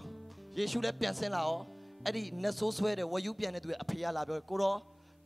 ယေရှုလည်းပြန်ဆင်းလာရောအဲ့ဒီနတ်ဆိုးဆွဲတဲ့ဝယူပြန်တဲ့သူရဲ့အဖေကလာပြောကိုတော့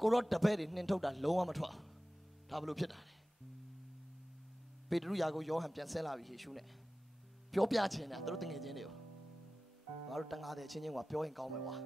ကိုတော့တပည့်တွေနှင်ထုတ်တာလုံးဝမထွက်ဒါဘလို့ဖြစ်တာလဲပေတရုယာကိုယောဟန်ပြန်ဆင်းလာပြီယေရှုနဲ့ ပြောပြချင်တာသူတို့တငယ်ချင်းတွေကိုငါတို့တန်ငါတဲ့ချင်းချင်းကပြောရင်ကောင်းမယ်ကွာ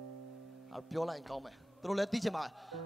ငါတို့ပြောလိုက်ရင်ကောင်းမယ်သူတို့လည်းသိချင်ပါ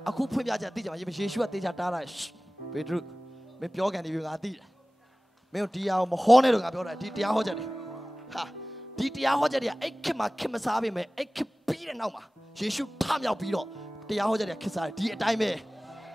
အခုဖွင့်ပြချက်သိချင်ပါယေရှုကတေချာတားတာပေတရုမင်းပြောကန်နေပြီငါသိတယ်မင်းတို့ဒီတရားကိုမဟောနဲ့တော့ငါပြောတာဒီတရားဟောချက်တွေဟာဒီတရားဟောချက်တွေကအဲ့ခက်မှာခက်မစားပေမဲ့အဲ့ခက်ပြီးတဲ့နောက်မှာယေရှုထမြောက်ပြီးတော့တရားဟောချက်တွေခက်စားတယ်ဒီအတိုင်းပဲ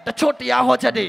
တချို့တရားဟောချက်တွေ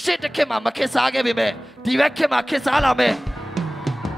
ရှစ်တစ်ခက်မှာမခက်စားခဲ့ပေမဲ့ဒီဘက်ခက်မှာခက်စားလာမယ်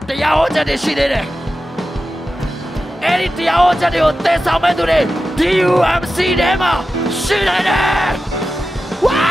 တရားဟောချက်တွေရှိသေးတယ်အဲ့ဒီတရားဟောချက်တွေကိုသင်ဆောင်မဲ့သူတွေ DUMC ထဲမှာရှိနေတယ်ဝါ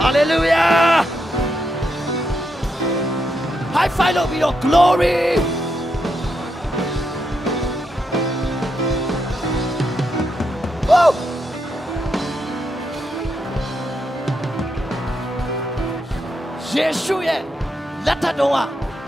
Hallelujah High five လို့ပြီးတော့ glory Woo! ယေရှုရဲ့ လက်ထက်တုန်းက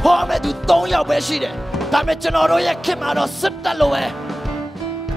ဟောမဲ့သူ3ယောက်ပဲရှိတယ်ဒါပေမဲ့ကျွန်တော်တို့ရဲ့ခင်မှာတော့စစ်တက်လို့ပဲ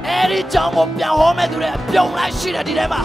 အဲ့ဒီကြောင့်ကိုပြန်ဟောမဲ့သူတွေအပြုံလိုက်ရှိတယ်ဒီထဲမှာ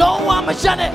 လုံးဝမရှက်နဲ့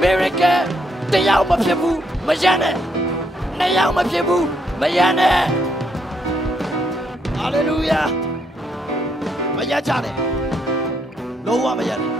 miracle တရားမဖြစ်ဘူးမရနဲ့နှစ်ယောက်မဖြစ်ဘူးမရနဲ့ hallelujah မရကြနဲ့လုံးဝမရနဲ့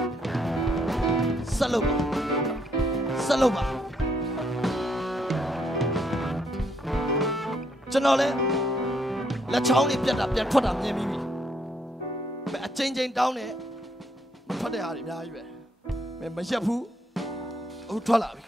ဆက်လုပ်ပါဆက်လုပ်ပါကျွန်တော်လည်းလက်ချောင်းလေးပြတ်တာပြန်ထွက်တာမြင်ပြီးပြီအချင်းချင်းတောင်းတယ်မထွက်တဲ့ဟာတွေအများကြီးပဲမရက်ဘူးအခုထွက်လာပြီ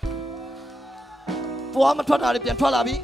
သွားမထွက်တာတွေပြန်ထွက်လာပြီ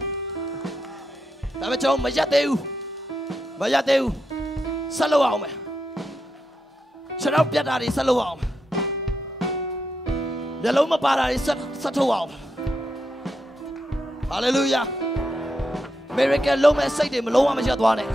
ဒါပေမဲ့ကျွန်တော်မရက်သေးဘူးမရက်သေးဘူးဆက်လုပ်အောင်မယ်ခြေထောက်ပြတ်တာတွေဆက်လုပ်အောင် မျက်လုံးမပါတာတွေဆက်ဆက်ထုတ်အောင်ဟာလေလုယာမေရိကန်လုံးမဲ့စိတ်တွေမလုံးဝမချက်သွားနဲ့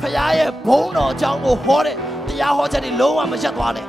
ဖခင်ရဲ့ဘုန်းတော်အကြောင်းကိုဟောတဲ့တရားဟောချက်တွေလုံးဝမချက်သွားနဲ့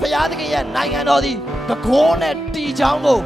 ဖခင်သခင်ရဲ့နိုင်ငံတော်သည်တကောနဲ့တီချောင်းကို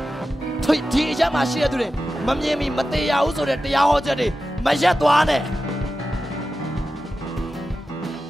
ထွေဒီအချက်မှာရှိတဲ့သူတွေမမြင်မီမသေးရဘူးဆိုတဲ့တရားဟောချက်တွေမရက်သွားနဲ့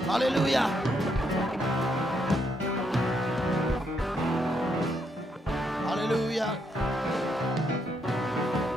ဟာလေလုယာ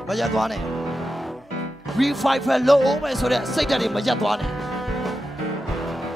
မရက်သွားနဲ့ revival လုပ်အောင်မယ်ဆိုတဲ့စိတ်ဓာတ်တွေမရက်သွားနဲ့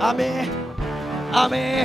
အာမင်အာမင်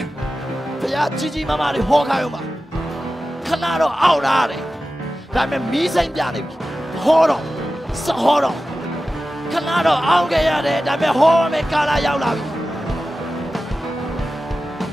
ဘုရားကြီးကြီးမားမားတွေဟောခိုင်းအောင်ပါခဏတော့အောက်လာတယ်ဒါပေမဲ့မီးစိမ့်ပြနေပြီဟောတော့စဟောတော့ခဏတော့အောက်ခဲ့ရတယ်ဒါပေမဲ့ဟောမယ်ကာလရောက်လာပြီ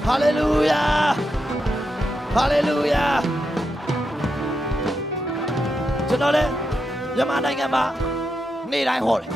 ဟာလေလုယာဟာလေလုယာကျွန်တော်လည်း မြန်မာနိုင်ငံမှာနေ့တိုင်းဟောတယ်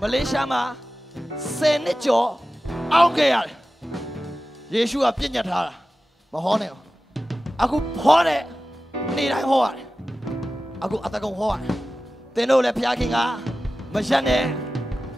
မလေးရှားမှာ10နှစ်ကျော်အောက်ခဲ့ရတယ်ယေရှုကပြည့်ညတ်ထားတာမဟောနဲ့အခုဟောတဲ့နေ့တိုင်းဟောရတယ်အခုအတကုံဟောရတယ်သင်တို့လည်းဘုရားခင်ကမရက်နဲ့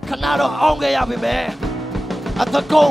ခဏတော့အောင်းခဲ့ရပြီပဲအတကုံ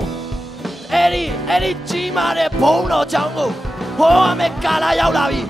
အဲ့ဒီအဲ့ဒီကြီးမားတဲ့ဘုံတော်ချောင်းကိုဟောရမယ်ကာလရောက်လာပြီ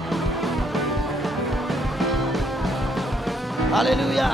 ဟာလေလုယာ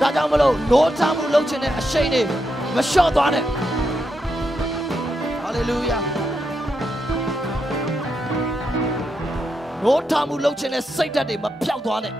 ဒါကြောင့်မလို့နိုးချမှုလုပ်ခြင်းနဲ့အရှိန်တွေမလျှော့သွားနဲ့ဟာလေလုယာနိုးထမှုလုပ်ခြင်းနဲ့စိတ်ဓာတ်တွေမပြောက်သွားနဲ့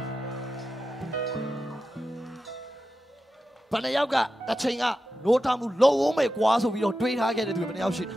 ဘယ်နှယောက်ကတစ်ချိန်ကနိုးထမှုလုံဝုံးမဲ့ကွာဆိုပြီးတော့တွေးထားခဲ့တဲ့သူဘယ်နှယောက်ရှိလဲ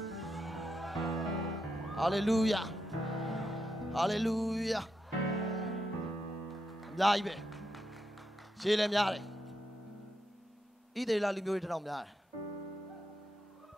ဟာလေလုယာဟာလေလုယာအများကြီးပဲ ရှေးလည်းများတယ်ဣသေလလူမျိုးတွေတစ်ထောင်များတယ်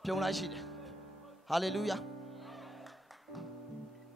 ပြုံလိုက်ရှိတယ်ဟာလေလုယာ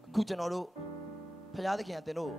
အခုကျွန်တော်တို့ဖခင်သခင်ကသင်တို့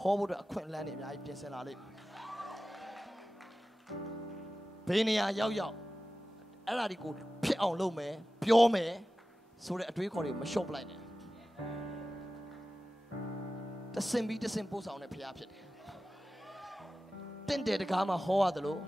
ဟောဖို့အတွက်အခွင့်အလမ်းတွေအများကြီးပြင်ဆင်လာလိမ့်မယ်ဘေးနေရာရောက်ရောက်အဲ့ဒါဒီကိုဖြစ်အောင်လုပ်မယ်ပြောမယ်ဆိုတဲ့အတွေးခေါ်တွေမလျှော့ပလိုက်နဲ့တစင်ပြီးတစင်ပို့ဆောင်တဲ့ဖခင်ဖြစ်တယ် တင့်တယ်တကားမှာဟောရတယ်လို့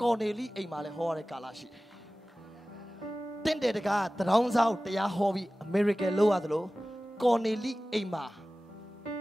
ကော်နေလိအိမ်မှာလည်းဟောရတဲ့ကာလရှိတယ်တင့်တယ်တကားတရောင်းစားကိုတရားဟောပြီးအမေရိကန်လောက်ရတယ်လို့ကော်နေလိအိမ်မှာ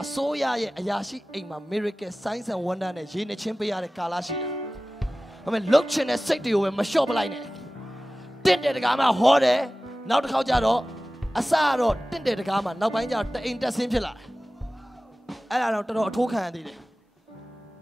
အစိုးရရဲ့အရာရှိအိမ်မှာ miracle signs and wonder နဲ့ရေးနေချင်းပေးရတဲ့ကာလရှိတယ်။ဒါပေမဲ့လုတ်ချင်တဲ့စိတ်တွေကိုပဲမလျှော့ပလိုက်နဲ့။တင့်တယ်တကားမှာဟောတယ်နောက်တစ်ခေါက်ကျတော့အစကတော့တင့်တယ်တကားမှာနောက်ပိုင်းကျတော့တအိမ်တက်ဆင်းဖြစ်လာတယ်။အဲ့ဒါတော့တော်တော်အထိုးခံရသေးတယ်။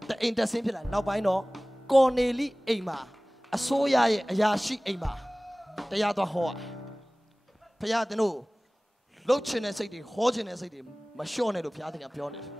တအိမ်တက်ဆင်းဖြစ်လာနောက်ပိုင်းတော့ကော်နေလိအိမ်မှာအစိုးရရဲ့အရာရှိအိမ်မှာတရားသွားဟောရတယ်။ဖခင်ကတို့လှုပ်ချင်တဲ့စိတ်တွေဟောချင်တဲ့စိတ်တွေမလျှော့နဲ့လို့ဘုရားသခင်ပြောနေတယ်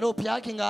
။တို့ဘုရားခင်က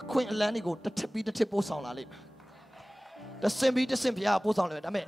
အခွင့်အလန်းတွေကိုတစ်ထစ်ပြီးတစ်ထစ်ပို့ဆောင်လာလိမ့်မယ်။တစ်စင်ပြီးတစ်စင်ဘုရားပို့ဆောင်လာမယ်ဒါပေမဲ့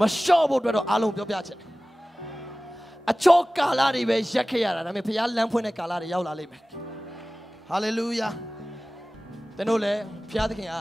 မလျှော့ဖို့အတွက်တော့အားလုံးပြောပြချင်တယ်။အချောကာလတွေပဲရက်ခဲ့ရတာဒါပေမဲ့ဘုရားလမ်းဖွင့်တဲ့ကာလတွေရောက်လာလိမ့်မယ်။ဟာလေလုယာ။ တို့လည်းဘုရားသခင်က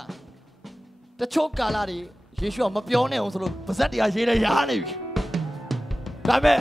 တချို့ကာလတွေယေရှုကမပြောနဲ့အောင်ဆိုလို့ပါဇက်တရားရေးနေရနေပြီ။ဒါပေမဲ့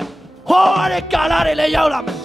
ဟောရတဲ့ကာလတွေလည်းရောက်လာမယ်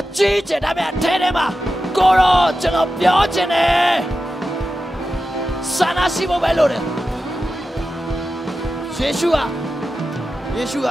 အကြီးကျယ်ဒါပေမဲ့အထဲထဲမှာကိုရောကျွန်တော်ပြောချင်တယ်ဆန္ဒရှိဖို့ပဲလို့တယ်ယေရှုကယေရှုက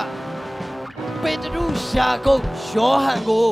ပေတရုယာကုပ်ယောဟန်ကို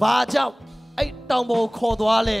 ဘာကြောင့် အဲ့တောင်ပေါ်ခေါ်သွားလဲ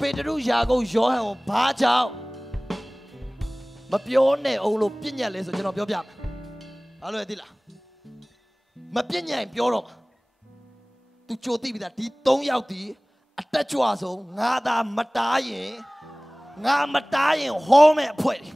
ပေတရုယာကုပ်ယောဟန်ကိုဘာကြောင့်မပြောနဲ့အောင်လို့ပြညတ်လဲဆိုကျွန်တော်ပြောပြမယ်ဘာလို့လဲသိလားမပြည့်ညံ့ပြောတော့သူကြိုသိပြီသားဒီ၃ယောက်ဒီအတက်ကြွဆုံးငါသာမတားရင်ငါမတားရင်ဟောမဲ့အဖွဲ့တွေ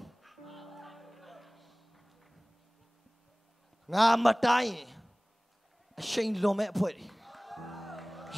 ငါမတားရင်အရှိန်လွန်မဲ့အဖွဲ့တွေ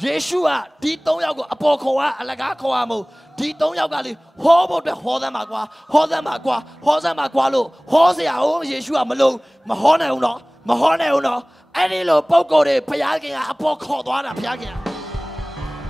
ယေရှုကဒီ၃ယောက်ကိုအပေါ်ခေါ်ရအလကားခေါ်ရမဟုတ်ဒီ၃ယောက်ကလေဟောဖို့အတွက်ဟောသမ်းပါကွာဟောသမ်းပါကွာဟောသမ်းပါကွာလို့ဟောစရာဟိုယေရှုကမလုံးမဟောနိုင်ဘူးတော့မဟောနိုင်ဘူးတော့အဲ့ဒီလိုပုံကိုယ်တွေဘုရားခင်ကအပေါ်ခေါ်သွားတာဘုရားခင်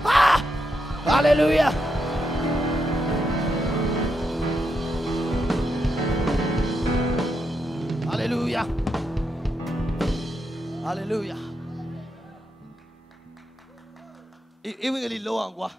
ဟာဟာလေလုယာလေလုယာဟာလေလုယာ အေးအေးဝင်ကလေးလောအောင်ကွာ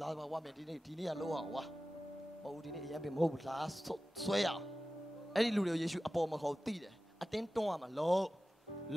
လာပါကွာမယ်ဒီနေ့ဒီနေ့ကလောအောင်ကွာမဟုတ်ဘူးဒီနေ့အရင်ပင်မဟုတ်ဘူးလာဆွဲရအောင်အဲ့ဒီလူတွေကိုယေရှုအပေါ်မခေါ်သိတယ်အတင်းတွန်းရမှာလုံး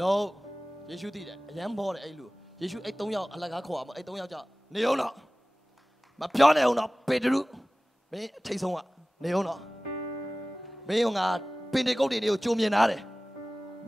လုံးယေရှုသိတယ်အရန်ဘောတယ်အဲ့လူယေရှုအဲ့၃ယောက်အလကားခေါ်ရမှာအဲ့၃ယောက်ကြောင့်နေအောင်တော့မပြောနေအောင်တော့ပေတရုမင်းအထိတ်ဆုံးကနေအောင်တော့မင်းကငါပင်တေကုတ်တွေတွေကိုကြုံမြင်ထားတယ်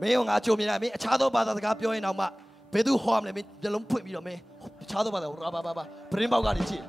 မင်းကငါကြုံမြင်တာမင်းအခြားသောဘာသာစကားပြောရင်တော့မှ ဘယ်သူဟောမလဲမင်းမျက်လုံးဖွင့်ပြီးတော့မင်းအခြားသောဘာသာရာဘာဘာဘာပရင်းပေါက်ကနေကြည့်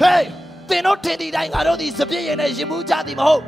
ဟေးသင်တို့ထင်ဒီတိုင်းငါတို့ဒီစပြည့်ရင်နဲ့ရင်မှုကြသည်မဟုတ်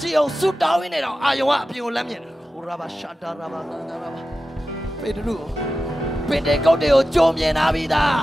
ကြည်အောင်ဆူတောင်းရင်းနေတော့အာယုံကအပြင်ကိုလမ်းမြင်တယ်ဟိုရာဘာရှာတာရာဘာသာရာဘာပေတရုပင်တေကုတ်တွေကိုကြုံမြင်ထားပြီးသား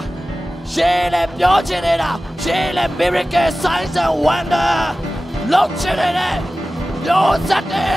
ရှေးလည်းပြောချင်နေတာရှေးလည်း miracle signs and wonder လောက်ချင်တယ်ပြောစတဲ့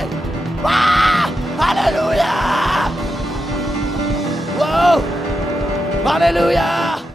ဝါ hallelujah wow hallelujah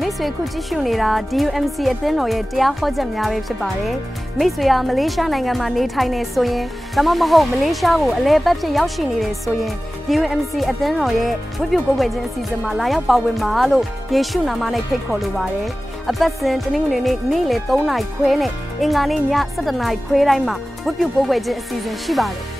မိတ်ဆွေခုကြည့်ရှုနေတာ DUMC အသင်းတော်ရဲ့တရားဟောချက်များပဲဖြစ်ပါတယ်။မိတ်ဆွေကမလေးရှားနိုင်ငံမှာနေထိုင်နေဆိုရင်ဒါမှမဟုတ်မလေးရှားကိုအလဲပတ်ဖြစ်ရောက်ရှိနေတယ်ဆိုရင် DUMC အသင်းတော်ရဲ့ဝိပုကိုယ်ွယ်ခြင်းအစီအစဉ်မှာလာရောက်ပါဝင်ပါလို့ယေရှုနာမနဲ့ဖိတ်ခေါ်လိုပါတယ်။အပတ်စဉ်တနင်္ဂနွေနေ့နေ့လယ်3နာရီခွဲနဲ့အင်္ဂါနေ့ည7နာရီခွဲတိုင်းမှာဝိပုကိုယ်ွယ်ခြင်းအစီအစဉ်ရှိပါတယ်။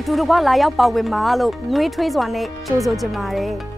အတူတကွလာရောက်ပါဝင်ပါလို့နှွေးထွေးစွာနဲ့ကြိုးဆိုကြပါတယ်။